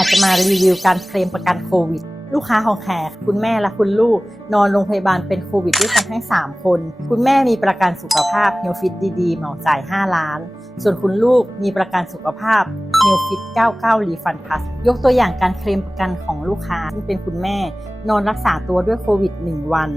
อาจจะมารีวิวการเคลมประกันโควิด ลูกค้าของแขกคุณแม่และคุณลูก นอนโรงพยาบาลเป็นโควิดด้วยกันทั้ง 3 คน คุณแม่มีประกันสุขภาพ New Fit ดีๆเหมาจ่าย 5 ล้าน ส่วนคุณลูกมีประกันสุขภาพ New Fit 99 Refund Plus ยกตัวอย่างการเคลมประกันของลูกค้าที่เป็นคุณแม่ นอนรักษาตัวด้วยโควิด 1 วัน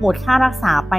หมดค่ารักษาไป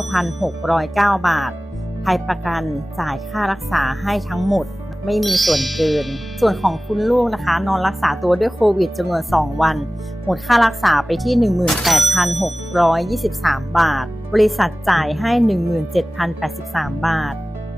19,609 บาทไทยประกันจ่ายค่ารักษาให้ทั้งหมด ไม่มีส่วนเกิน ส่วนของคุณลูกนะคะ นอนรักษาตัวด้วยโควิดจำนวน 2 วัน หมดค่ารักษาไปที่ 18,623 บาท บริษัทจ่ายให้ 17,083 บาท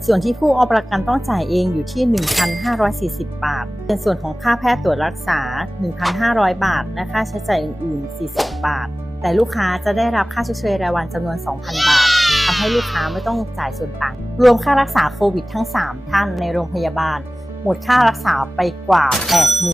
ส่วนที่ผู้เอาประกันต้องจ่ายเองอยู่ที่ 1,540 บาท เป็นส่วนของค่าแพทย์ตรวจรักษา 1,500 บาท และค่าใช้จ่ายอื่นๆ 40 บาท แต่ลูกค้าจะได้รับค่าชดเชยรายวันจำนวน 2,000 บาททำให้ลูกค้าไม่ต้องจ่ายส่วนต่าง รวมค่ารักษาโควิดทั้ง 3 ท่านในโรงพยาบาล หมดค่ารักษาไปกว่า80,000